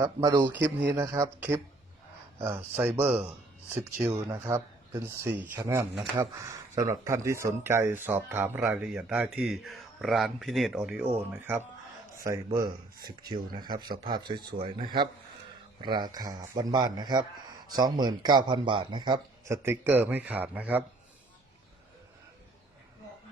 ครับมาดูคลิปนี้นะครับคลิปไซเบอร์10ชิวนะครับ เป็น4ช anel นะครับสำหรับท่านที่สนใจสอบถามรายละเอียดได้ที่ร้านพิเนตออดิโอนะครับไซเบอร์10ชิวนะครับ สภาพสวยๆนะครับ ราคาบ้านๆนะครับ 29,000 บาทนะครับ สติกเกอร์ไม่ขาดนะครับ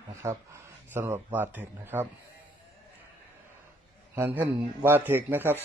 นะครับสำหรับวาเทคนะครับ ทางขึ้นวาเทคนะครับ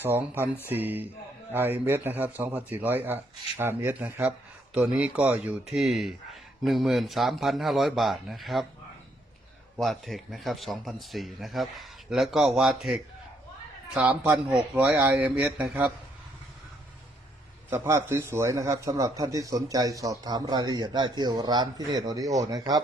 2,004 RMS นะครับ2,400 RMS นะครับ ตัวนี้ก็อยู่ที่ 13,500 บาทนะครับ วาเทคนะครับ2,004นะครับ แล้วก็วาเทค3,600 RMS นะครับ สภาพสวยๆนะครับสำหรับท่านที่สนใจสอบถามรายละเอียดได้ที่ร้านพิเรศออดิโอนะครับ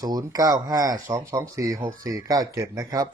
0952246497 นะครับ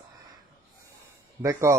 แล้วก็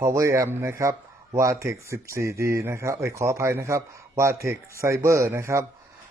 Power Amp นะครับ Vatex 14D นะครับ เอ้ยขออภัยนะครับ Vatex Cyber นะครับ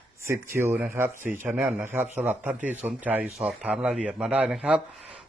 10ชิวนะครับ4 Channel นะครับสำหรับท่านที่สนใจสอบถามรายละเอียดมาได้นะครับ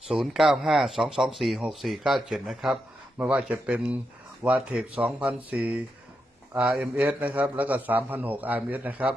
0952246497 นะครับ ไม่ว่าจะเป็น Vatex 2004 RMS นะครับ แล้วก็3,600 RMS นะครับ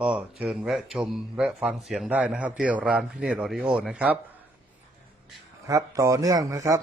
ก็เชิญแวะชมแวะฟังเสียงได้นะครับ ที่ร้านพิเนตออดิโอนะครับ ครับต่อเนื่องนะครับ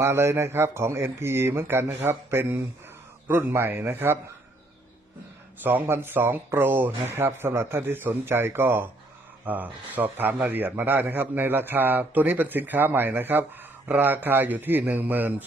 มาเลยนะครับของ NPE เหมือนกันนะครับ เป็นรุ่นใหม่นะครับ 2002 Pro นะครับสำหรับท่านที่สนใจก็สอบถามรายละเอียดมาได้นะครับ ในราคาตัวนี้เป็นสินค้าใหม่นะครับ ราคาอยู่ที่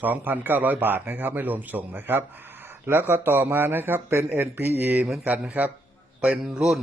12,900 บาทนะครับ ไม่รวมส่งนะครับ แล้วก็ต่อมานะครับเป็น NPE เหมือนกันนะครับ เป็นรุ่น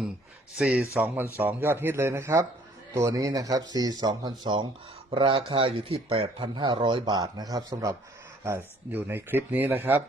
C 2002 ยอดฮิตเลยนะครับ ตัวนี้นะครับ C 2002ราคาอยู่ที่ 8,500 บาทนะครับสำหรับออยู่ในคลิปนี้นะครับ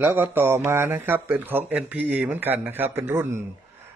แล้วก็ต่อมานะครับเป็นของ NPE เหมือนกันนะครับ เป็นรุ่น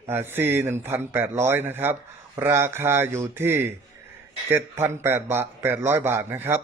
อ่า C 1,800นะครับ ราคาอยู่ที่ 7,800 บาท800 บาทนะครับ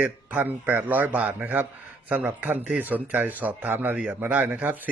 7,800 บาทนะครับสำหรับท่านที่สนใจสอบถามรายละเอียดมาได้นะครับ C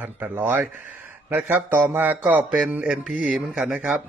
1,800นะครับ ต่อมาก็เป็น NPE เหมือนกันนะครับ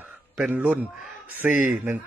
เป็นรุ่น C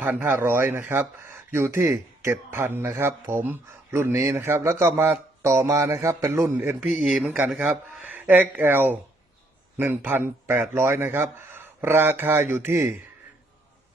1,500 นะครับ อยู่ที่7,000นะครับ ผมรุ่นนี้นะครับ แล้วก็มาต่อมานะครับเป็นรุ่น NPE เหมือนกันนะครับ XL 1,800 นะครับ ราคาอยู่ที่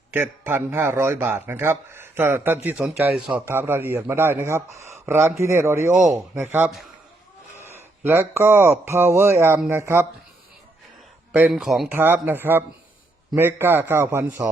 7,500 บาทนะครับสำหรับท่านที่สนใจสอบถามรายละเอียดมาได้นะครับ ร้านพิเนตออดิโอนะครับ แล้วก็ Power Amp นะครับ เป็นของทาร์ปนะครับ เมกา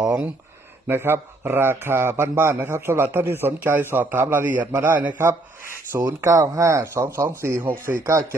9,002นะครับ ราคาบ้านๆนะครับสำหรับท่านที่สนใจสอบถามรายละเอียดมาได้นะครับ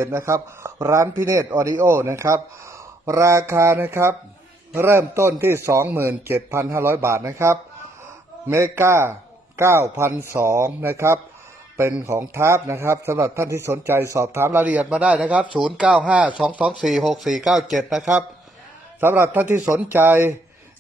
0952246497 นะครับ ร้านพิเนตออดิโอนะครับ ราคานะครับ เริ่มต้นที่ 27,500 บาทนะครับ เมกา9,002นะครับ เป็นของทาร์ปนะครับสำหรับท่านที่สนใจสอบถามรายละเอียดมาได้นะครับ 0952246497 นะครับ สำหรับท่านที่สนใจ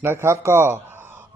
นะครับก็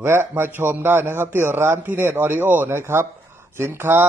แวะมาชมได้นะครับ ที่ร้านพิเนตออดิโอนะครับ สินค้า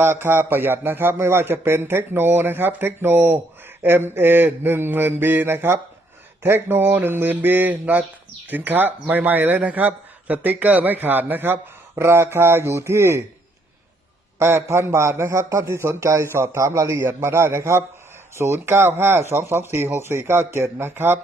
ราคาประหยัดนะครับ ไม่ว่าจะเป็นเทคโนนะครับ เทคโน MA 10,000 B นะครับ เทคโน10,000 B นะสินค้าใหม่ ๆ เลยนะครับ สติกเกอร์ไม่ขาดนะครับ ราคาอยู่ที่ 8,000 บาทนะครับ ท่านที่สนใจสอบถามรายละเอียดมาได้นะครับ 0952246497 นะครับ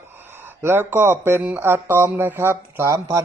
แล้วก็เป็นอะตอมนะครับ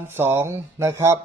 3,002นะครับ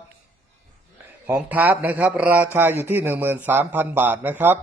ของทาร์ปนะครับ ราคาอยู่ที่ 13,000 บาทนะครับ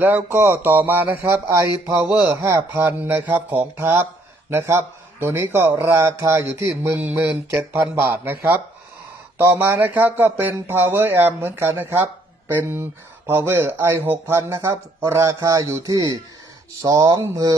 แล้วก็ต่อมานะครับ iPower 5,000นะครับของทาร์ปนะครับ ตัวนี้ก็ราคาอยู่ที่ 17,000 บาทนะครับ ต่อมานะครับก็เป็น Power Amp เหมือนกันนะครับ เป็น Power i 6,000นะครับ ราคาอยู่ที่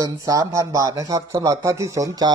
23,000 บาทนะครับสำหรับท่านที่สนใจ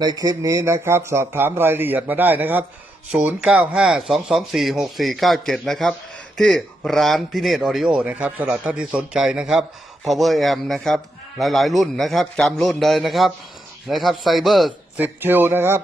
ในคลิปนี้นะครับ สอบถามรายละเอียดมาได้นะครับ 0952246497 นะครับ ที่ร้านพิเนตออดิโอนะครับสำหรับท่านที่สนใจนะครับ Power Amp นะครับ หลายๆ รุ่นนะครับจำรุ่นเลยนะครับนะครับไซเบอร์10ชิวนะครับ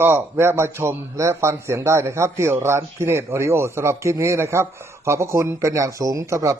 ก็แวะมาชมและฟังเสียงได้นะครับ ที่ร้านพิเนตออดิโอสำหรับคลิปนี้นะครับ ขอบพระคุณเป็นอย่างสูงสำหรับ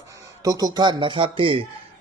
ทุกๆทท่านนะครับที่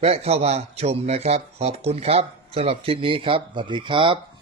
แวะเข้ามาชมนะครับ ขอบคุณครับสำหรับคลิปนี้ครับสวัสดีครับ